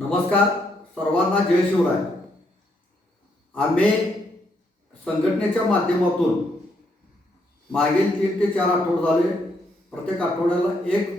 नमस्कार सर्वांना जय शिवराय. आम्ही संघटनेच्या माध्यमातून मागील तीन ते चार आठवडे झाले. प्रत्येक आठवड्याला एक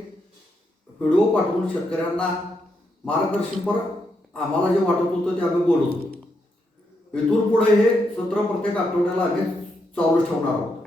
व्हिडिओ पाठवून शेतकऱ्यांना मार्गदर्शनपर आम्हाला जे वाटत होतं ते आम्ही बोलत होतो. इथून पुढे हे सत्र प्रत्येक आठवड्याला आम्ही चालू ठेवणार आहोत.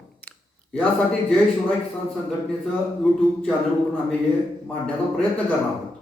यासाठी जय शिवराय किसान संघटनेचं यूट्यूब चॅनलवरून आम्ही हे मांडण्याचा प्रयत्न करणार आहोत.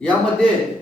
यामध्ये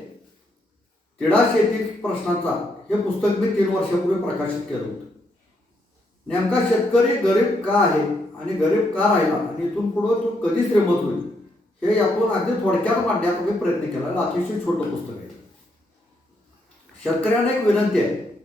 तिढा शेती प्रश्नांचा हे पुस्तक मी तीन वर्षापूर्वी प्रकाशित केलं होतं. नेमका शेतकरी गरीब का आहे आणि गरीब का राहिला आणि इथून पुढं तो कधी श्रीमंत होईल? हे यातून अगदी थोडक्यात मांडण्याचा मी प्रयत्न केला. अतिशय छोटं पुस्तक आहे. शेतकऱ्यांना एक विनंती आहे.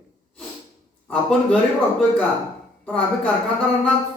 आपण गरीब राहतोय का? तर आम्ही कारखानदारांनाच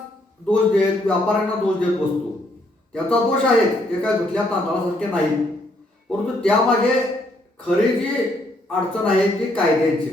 दोष देत व्यापाऱ्यांना दोष देत बसतो. त्याचा दोष आहे. ते काय धुतल्या तांदळासारखे नाही. परंतु त्यामागे खरी जी अडचण आहे ती कायद्यांची.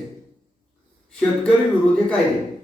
शेतकरी विरोधी कायदे.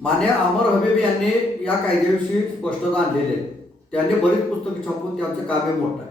मान्य अमर हबीब यांनी या कायद्याविषयी स्पष्टता आणलेली आहे. त्यांनी बरीच पुस्तकं छापून त्यांचं कामे मोठं आहे.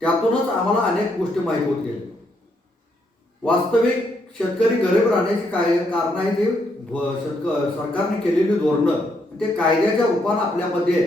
त्यातूनच आम्हाला अनेक गोष्टी माहीत होत गेल्या वास्तविक शेतकरी गरीब राहण्याची काय कारण आहे ते शेतक सरकारने केलेली धोरणं ते कायद्याच्या रूपानं आपल्यामध्ये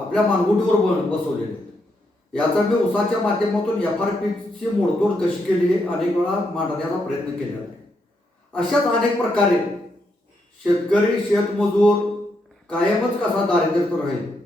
आपल्या मानगुटीवर ब- बसवलेले आहेत. याचा मी उसाच्या माध्यमातून एफ आर पीची मोडतोड कशी केली आहे? अनेक वेळा मांडण्याचा प्रयत्न केलेला आहे. अशाच अनेक प्रकारे शेतकरी शेतमजूर कायमच कसा दारिद्र्यात राहील?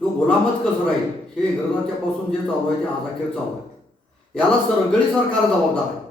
तो गुलामच कसं राहील? हे इंग्रजांच्या पासून जे चालू आहे ते आजाखेर चालू आहे. याला सरगळी सरकार जबाबदार आहे.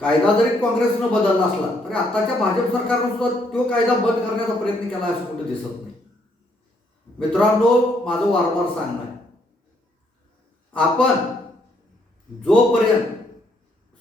कायदा जरी काँग्रेसनं बदलला असला तरी आताच्या भाजप सरकारनं सुद्धा तो कायदा बंद करण्याचा प्रयत्न केला असं कुठं दिसत नाही. मित्रांनो माझं वारंवार सांगणं आहे. आपण जोपर्यंत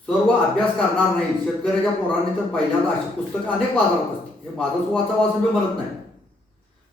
सर्व अभ्यास करणार नाही शेतकऱ्याच्या पोरांनी तर पहिल्यांदा अशी पुस्तकं अनेक बाजारात असतील. हे माझंच वाचा वाचून मी म्हणत नाही.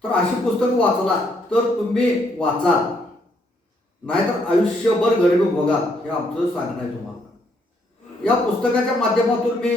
तर अशी पुस्तकं वाचला तर तुम्ही वाचाल नाहीतर आयुष्यभर गरिबी बघा हे आमचं सांगणं आहे तुम्हाला. या पुस्तकाच्या माध्यमातून मी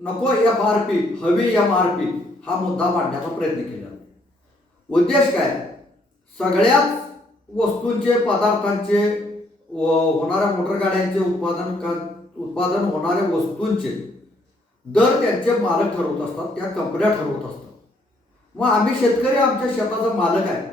नको एफ आर पी हवी एम आर पी हा मुद्दा मांडण्याचा प्रयत्न केला. उद्देश काय? सगळ्याच वस्तूंचे पदार्थांचे होणाऱ्या मोटर गाड्यांचे उत्पादन का उत्पादन होणाऱ्या वस्तूंचे दर त्यांचे मालक ठरवत असतात त्या कंपन्या ठरवत असतात. मग आम्ही शेतकरी आमच्या शेताचा मालक आहे.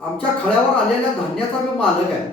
आमच्या खळ्यावर आलेल्या धान्याचा मी मालक आहे.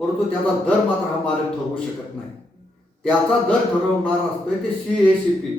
परंतु त्याचा दर मात्र हा मालक ठरवू शकत नाही. त्याचा दर ठरवणार असतोय ते C A C P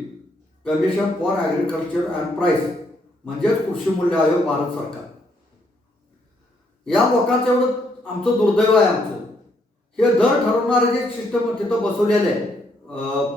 commission for agriculture and price म्हणजेच कृषी मूल्य आयोग भारत सरकार. या लोकांचं एवढं आमचं दुर्दैव आहे आमचं. हे दर ठरवणारे जे सिस्टम तिथं बसवलेले आहे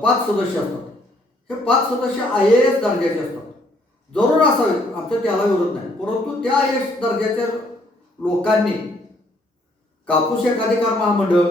पाच सदस्य असतात. हे पाच सदस्य आय ए एस दर्जाचे असतात. जरूर असावे आमचं त्याला विरोध नाही. परंतु त्या आय एस दर्जाच्या लोकांनी कापूस एकाधिकार महामंडळ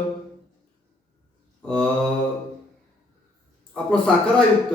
आपलं साखर आयुक्त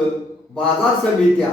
बाजार समित्या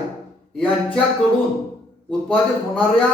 यांच्याकडून उत्पादित होणाऱ्या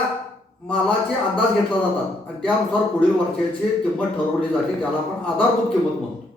मालाचे अंदाज घेतला जातात. आणि त्यानुसार पुढील वर्षाची किंमत ठरवली जाते. त्याला आपण आधारभूत किंमत म्हणतो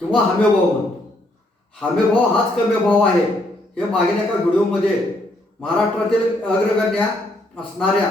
किंवा हमीभाव म्हणतो. हमीभाव हाच कमी भाव आहे. हे मागील एका व्हिडिओमध्ये महाराष्ट्रातील अग्रगण्या असणाऱ्या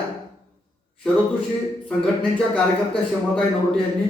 शरदृषी संघटनेच्या कार्यकर्त्या क्षमताई नरोटे यांनी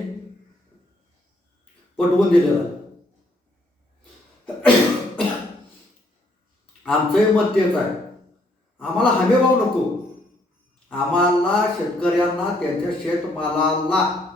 पटवून दिलेलं आमचंही मत तेच आहे. आम्हाला हमीभाव नको. आम्हाला शेतकऱ्यांना त्यांच्या शेतमालाला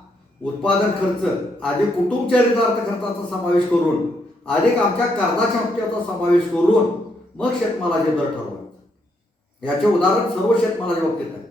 उत्पादन खर्च अधिक कुटुंब चरितार्थ खर्चाचा समावेश करून अधिक आमच्या कर्जाच्या हप्त्याचा समावेश करून मग शेतमालाचे दर ठरवायचे. याचे उदाहरण सर्व शेतमालाच्या बाबतीत आहे.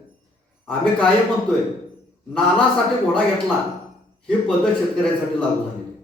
आम्ही काय म्हणतोय नानासाठी घोडा घेतला ही पद्धत शेतकऱ्यांसाठी लागू झालेली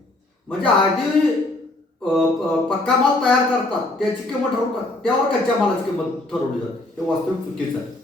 म्हणजे आधी प- पक्का माल तयार करतात त्याची किंमत ठरवतात त्यावर कच्च्या मालाची किंमत ठरवली जाते. हे वास्तविक चुकीचं आहे.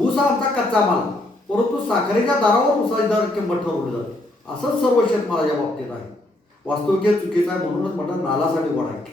ऊस आमचा कच्चा माल. परंतु साखरेच्या दरावर ऊसाची दर किंमत ठरवली जाते. असंच सर्व शेतमालाच्या बाबतीत आहे. वास्तविक चुकीचं आहे म्हणूनच म्हटलं नालासाठी गोडा आहे.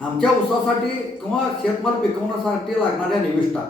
आमच्या ऊसासाठी किंवा शेतमाल पिकवण्यासाठी लागणाऱ्या निविष्ठा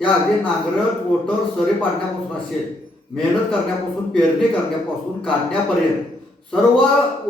त्या अगदी नांगरट रोटर सरे पाडण्यापासून असेल मेहनत करण्यापासून पेरणी करण्यापासून काढण्यापर्यंत सर्व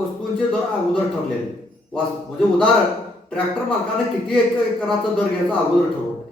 वस्तूंचे दर अगोदर ठरलेले. वास म्हणजे उदाहरण ट्रॅक्टर मालकाने किती एक एकराचा दर घ्यायचा अगोदर ठरवलं.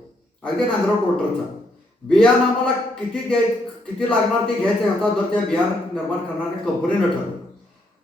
अगदी नांगरट रोटरचा बियाणं आम्हाला किती द्याय किती लागणार ते घ्यायचं ह्याचा जर त्या बियाणं निर्माण करणाऱ्या कंपनीनं ठरवलं.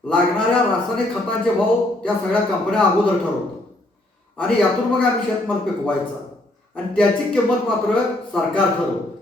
लागणाऱ्या रासायनिक खतांचे भाव त्या सगळ्या कंपन्या अगोदर ठरवतात. आणि यातून मग आम्ही शेतमाल पिकवायचा. आणि त्याची किंमत मात्र सरकार ठरवतं.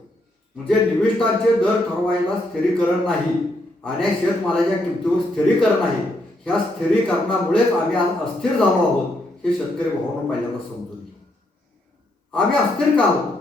म्हणजे निविष्ठांचे दर ठरवायला स्थिरीकरण नाही. आणि शेतमालाच्या किमतीवर स्थिरीकरण आहे ह्या स्थिरीकरणामुळेच आम्ही आज अस्थिर झालो आहोत हे शेतकरी भावना पहिल्यांदा समजून घ्या. आम्ही अस्थिर का आहोत?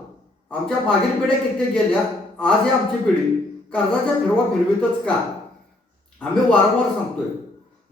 आमच्या मागील पिढ्या किती गेल्या आज ही आमची पिढी कर्जाच्या फिरवा फिरवीतच का? आम्ही वारंवार सांगतोय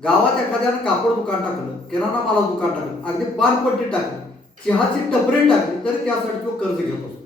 गावात एखाद्यानं कापड दुकान टाकलं किराणा माला दुकान टाकलं अगदी पानपट्टी टाकली चहाची टपरी टाकली तरी त्यासाठी तो कर्ज घेत असतो.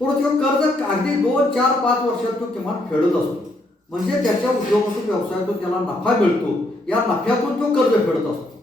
पुढे तो कर्ज अगदी दोन चार पाच वर्षात तो किमान फेडत असतो. म्हणजे त्याच्या उद्योगातून व्यवसायातून त्याला नफा मिळतो. या नफ्यातून तो कर्ज फेडत असतो.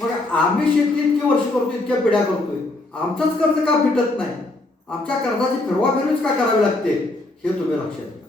मग आम्ही शेती इतकी वर्ष करतो इतक्या पिढ्या करतोय. आमचंच कर्ज का फिटत नाही? आमच्या कर्जाची फिरवाफिरवीच का करावी लागते? हे तुम्ही लक्षात घ्या.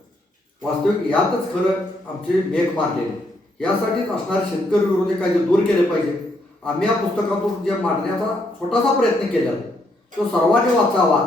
वास्तविक यातच खरं आमचे मेघ मारलेले यासाठीच असणारे शेतकरी विरोधी कायदे दूर केले पाहिजे. आम्ही या पुस्तकातून जे मांडण्याचा छोटासा प्रयत्न केला तो सर्वांनी वाचावा.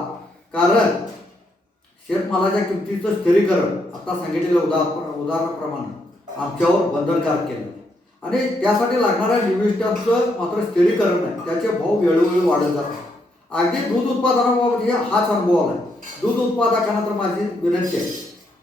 कारण शेतमालाच्या किमतीचं स्थिरीकरण आता सांगितलेलं उदाहरण उदाहरणाप्रमाणे आमच्यावर बंधनकारक केलं. आणि त्यासाठी लागणाऱ्या निविष्ठांचं मात्र स्थिरीकरण नाही त्याचे भाव वेळोवेळी वाढत जातात. अगदी दूध उत्पादनाबाबत हे हाच अनुभव आला दूध उत्पादकांना तर माझी विनंती आहे.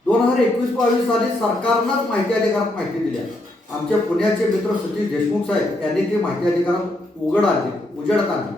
दोन हजार एकवीस बावीस साली सरकारनंच माहिती अधिकारात माहिती दिली आहे. आमच्या पुण्याचे मित्र सचिन देशमुख साहेब यांनी ती माहिती अधिकारात उघड आणली उजेडत आणली.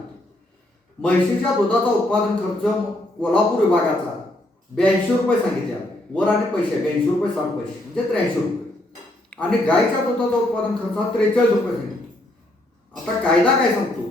म्हैशीच्या दुधाचा उत्पादन खर्च कोल्हापूर विभागाचा ब्याऐंशी रुपये सांगितल्या वर आणि पैसे ब्याऐंशी रुपये साठ पैसे म्हणजे त्र्याऐंशी रुपये. आणि गायच्या दुधाचा उत्पादन खर्च हा त्रेचाळीस रुपये सांगितले. आता कायदा काय सांगतो?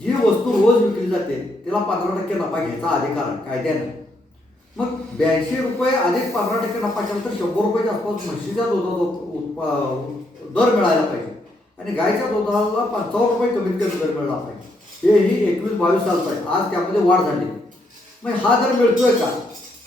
जी वस्तू रोज विकली जाते तिला पंधरा टक्के नफा घ्यायचा अधिकार आहे कायद्याने. मग ब्याऐंशी रुपये अधिक पंधरा टक्के नफा केला तर शंभर रुपयाच्या आसपास म्हशीच्या दुधाचा उत्पा दर मिळायला पाहिजे. आणि गायच्या दुधाला पंचावन्न रुपये कमीत कमी दर मिळाला पाहिजे. हे ही एकवीस बावीस सालचं आहे आज त्यामध्ये वाढ झाली. मग हा दर मिळतोय का?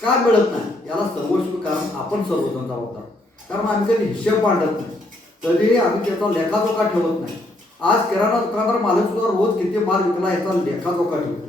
का मिळत नाही? याला सर्वोच्च कारण आपण सर्वजण जबाबदार. कारण आम्ही कधी हिशेब मांडत नाही. तरीही आम्ही त्याचा लेखाजोखा ठेवत नाही. आज किराणा दुकानदार मालक सुद्धा रोज किती माल विकला याचा लेखाजोखा ठेवतो.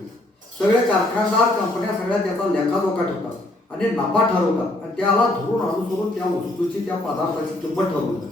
सगळे कारखानदार कंपन्या सगळ्या त्याचा लेखाजोखा ठेवतात आणि नफा ठरवतात. आणि त्याला धरून अनुसरून त्या वस्तूची त्या पदार्थाची किंमत ठरवतात.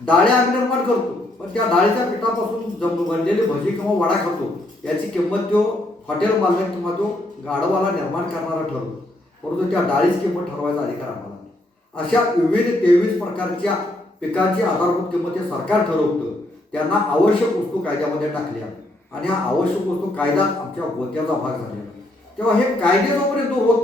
डाळ्या आम्ही निर्माण करतो पण त्या डाळीच्या पिठापासून जम बनलेली भजी किंवा वडा खातो. याची किंमत तो हॉटेल मालक किंवा तो गाडवाला निर्माण करणारा ठरवतो. परंतु त्या डाळीची किंमत ठरवायचा अधिकार आम्हाला अशा विविध तेवीस प्रकारच्या पिकांची आधारभूत किंमत हे सरकार ठरवतं. त्यांना आवश्यक वस्तू कायद्यामध्ये टाकल्या. आणि हा आवश्यक वस्तू कायदा आमच्या गोत्याचा भाग झालेला. तेव्हा हे कायदे जोपर्यंत होत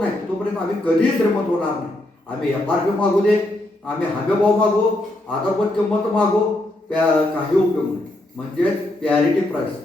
नाही तोपर्यंत आम्ही कधीच श्रीमंत होणार नाही. आम्ही एफ आर पी मागू दे आम्ही हमीभाव मागू आधारभूत किंमत मागू त्या काही उपयोग नाही. म्हणजे पॅरिटी प्राईस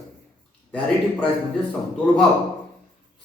पॅरिटी प्राईस म्हणजे समतोल भाव.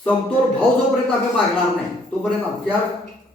समतोल भाव जोपर्यंत आम्ही मागणार नाही तोपर्यंत आमच्या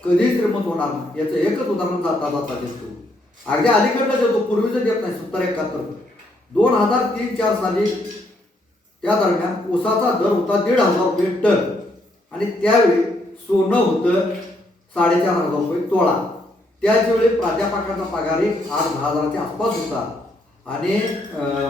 कधीच श्रीमंत होणार नाही. याचं एकच उदाहरण जाता जाता देतो अगदी अलीकडलं देतो पूर्वीचं देत नाही सत्तर एकाहत्तर. दोन हजार तीन चार साली त्या दरम्यान ऊसाचा दर होता दीड हजार रुपये टन. आणि त्यावेळी सोनं होतं साडेचार हजार रुपये तोळा. त्याचवेळी प्राध्यापकांचा पगारही आठ दहा हजाराच्या आसपास होता. आणि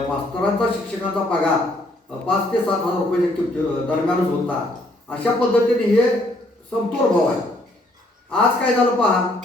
मास्तरांचा शिक्षकांचा पगार पाच ते सात हजार रुपयाच्या दरम्यानच होता. अशा पद्धतीने हे समतोल भाव आहे. आज काय झालं पहा?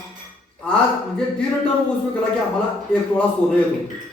आज म्हणजे दीड टन ऊस विकला की आम्हाला एक तोळा सोनं येत होतं.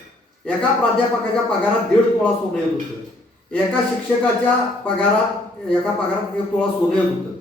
एका प्राध्यापकाच्या पगारात दीड तोळा सोनं येत होतं. एका शिक्षकाच्या पगारात एका पगारात एक तोळा सोनं येत होतं.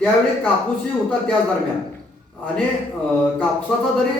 त्यावेळी कापूसही होता त्याच दरम्यान. आणि कापसाचा तरी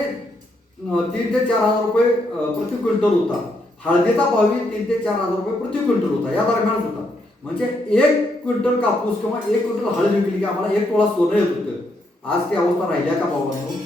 तीन ते चार हजार रुपये प्रति क्विंटल होता. हळदीचा भावही तीन ते चार हजार रुपये प्रति क्विंटल होता. या दरम्यानच होता. म्हणजे एक क्विंटल कापूस किंवा एक क्विंटल हळद विकली की आम्हाला एक तोळा सोनं येत होतं. आज ती अवस्था राहिल्या का भावांनो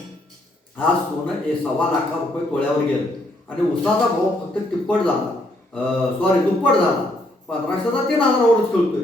आज सोनं हे सव्वा लाखा रुपये तोळ्यावर गेलं. आणि उसाचा भाव फक्त तिप्पट झाला. सॉरी दुप्पट झाला. पंधराशेचा तीन हजारावरच खेळतोय.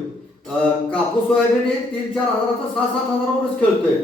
कापूस सोयाबीन हे तीन चार हजाराचा सहा सात हजारावरच खेळतोय.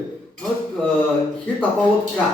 मग ही तफावत का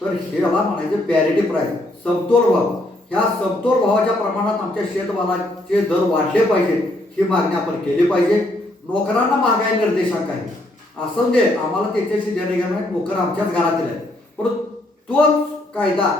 तर हे मला म्हणायचे पॅरिटी प्राईस समतोल भाव. ह्या समतोल भावाच्या प्रमाणात आमच्या शेतमालाचे दर वाढले पाहिजेत ही मागणी आपण केली पाहिजे. नोकरांना महागाई निर्देशांक आहे असं म्हणजे आम्हाला त्याच्याशी देणे घेणं आहे. नोकर आमच्याच घरातील आहे परंतु तोच कायदा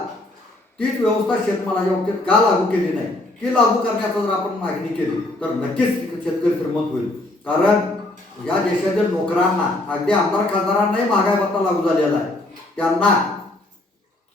तीच व्यवस्था शेतमालाच्या बाबतीत का लागू केली नाही? ती लागू करण्याचा जर आपण मागणी केली तर नक्कीच शेतकरी श्रीमंत होईल. कारण या देशातील नोकरांना अगदी आमदार खासदारांनाही महागाई भत्ता लागू झालेला आहे. त्यांना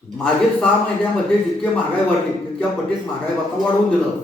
मागील सहा महिन्यामध्ये जितकी महागाई वाढली तितक्या पटीत महागाई भत्ता वाढवून दिलं.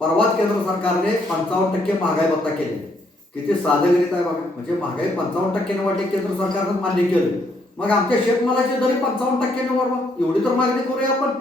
परवाच केंद्र सरकारने पंचावन्न टक्के महागाई भत्ता केले. किती साधेगिरीत आहे बघा. म्हणजे महागाई पंचावन्न टक्क्याने वाढली केंद्र सरकारनं मान्य केलं. मग आमच्या शेतमालाची दरी पंचावन्न टक्क्याने वाढवा. एवढी तर मागणी करूया आपण.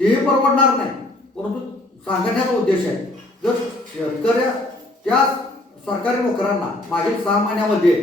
तेही परवडणार नाही. परंतु सांगण्याचा उद्देश आहे. जर शेतकऱ्या त्या सरकारी नोकरांना मागील सहा महिन्यामध्ये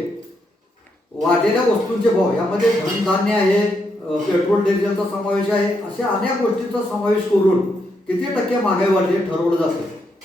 वाढलेल्या वस्तूंचे भाव यामध्ये धनधान्य आहे पेट्रोल डिझेलचा समावेश आहे अशा अनेक गोष्टींचा समावेश करून किती टक्के महागाई वाढली ठरवलं जातं.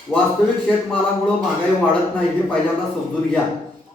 वास्तविक शेतमालामुळं महागाई वाढत नाही हे पहिल्यांदा समजून घ्या.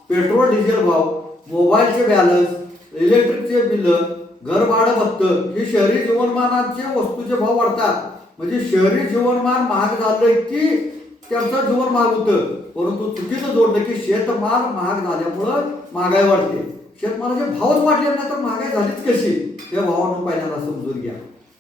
पेट्रोल डिझेल भाव मोबाईलचे बॅलन्स इलेक्ट्रिकचे बिलं घर भाडं भत्तं ही शहरी जीवनमानाचे वस्तूचे भाव वाढतात. म्हणजे शहरी जीवनमान महाग झालं की त्यांचं जीवन महाग होतं. परंतु चुकीचं जोडलं की शेतमाल महाग झाल्यामुळं महागाई वाढते. शेतमालाचे भावच वाढले नाही तर महागाई झालीच कशी? हे भावानं पहिल्यांदा समजून घ्या.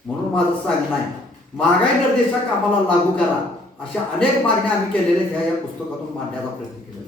म्हणून माझं सांगणं आहे महागाई निर्देशक आम्हाला लागू करा. अशा अनेक मागण्या आम्ही केलेल्या ह्या या पुस्तकातून मांडण्याचा प्रयत्न केला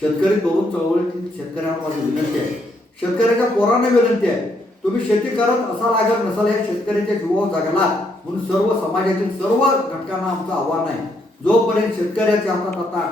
शेतकरी तरुण चळवळीतील शेतकऱ्यांना माझी विनंती आहे. शेतकऱ्याच्या पोरांना विनंती आहे. तुम्ही शेती करत असा अगर नसाल या शेतकऱ्याच्या जीवावर जगला म्हणून सर्व समाजातील सर्व घटकांना आमचं आव्हान आहे. जोपर्यंत शेतकऱ्याच्या हातात आता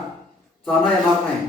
चाना येणार नाही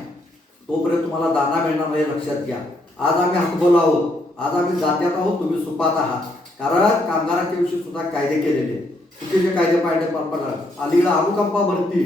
तोपर्यंत तुम्हाला दाना मिळणार नाही लक्षात घ्या. आज आम्ही हातबोल आहोत. आज आम्ही जात्यात आहोत तुम्ही सुपात आहात. कारण कामगारांच्या विषयी सुद्धा कायदे केलेले चुकीचे कायदे पाडले पडतात अलीकडे अनुकंपा भरती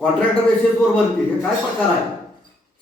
कॉन्ट्रॅक्टर बेसिसवर भरती. हे काय प्रकार आहे?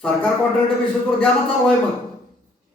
सरकार कॉन्ट्रॅक्टर बेसिसवर द्यायला चालू आहे मग.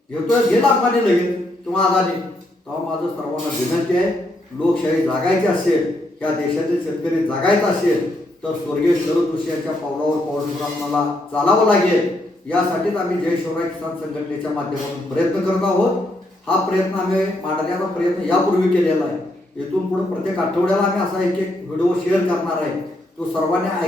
घेतोय गेला अंबानी नवीन किंवा आदाने तेव्हा माझं सर्वांना विनंती आहे लोकशाही जागायची असेल या देशातील शेतकरी जागायचा असेल तर स्वर्गीय शरद ऋषी यांच्या पावलावर पाऊल आपल्याला चालावं लागेल. यासाठीच आम्ही जय शिवराय किसान संघटनेच्या माध्यमातून प्रयत्न करत आहोत. हा प्रयत्न आम्ही मांडण्याचा प्रयत्न यापूर्वी केलेला आहे. इथून पुढे प्रत्येक आठवड्याला आम्ही असा एक एक व्हिडिओ शेअर करणार आहे. तो सर्वांनी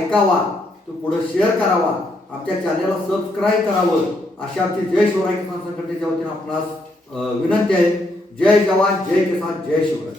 ऐकावा तो पुढे शेअर करावा आमच्या चॅनलला सबस्क्राईब करावं. अशी आमची जय शिवराय किसान संघटनेच्या वतीने आपणास विनंती आहे. जय जवान जय किसान जय शिवराय.